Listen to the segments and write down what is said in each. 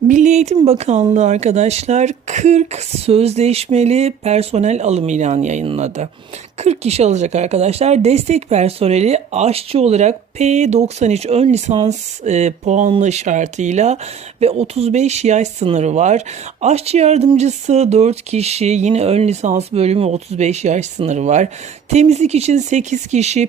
Milli Eğitim Bakanlığı arkadaşlar 40 sözleşmeli personel alım ilanı yayınladı. 40 kişi alacak arkadaşlar. Destek personeli aşçı olarak P93 ön lisans e, puanlı şartıyla ve 35 yaş sınırı var. Aşçı yardımcısı 4 kişi yine ön lisans bölümü 35 yaş sınırı var. Temizlik için 8 kişi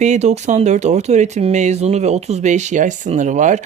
P94 orta öğretim mezunu ve 35 yaş sınırı var.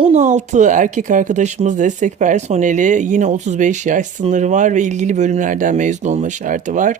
16 erkek arkadaşımız destek personeli yine 35 yaş sınırı var ve ilgili bölümlerden mezun olma şartı var.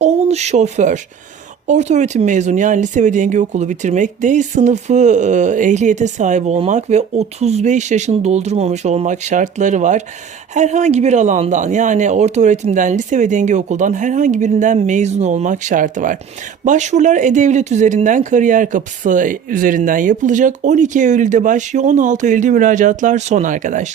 10 şoför Orta öğretim mezunu yani lise ve denge okulu bitirmek, D sınıfı e, ehliyete sahip olmak ve 35 yaşını doldurmamış olmak şartları var. Herhangi bir alandan yani orta öğretimden, lise ve denge okuldan herhangi birinden mezun olmak şartı var. Başvurular E-Devlet üzerinden kariyer kapısı üzerinden yapılacak. 12 Eylül'de başlıyor, 16 Eylül'de müracaatlar son arkadaşlar.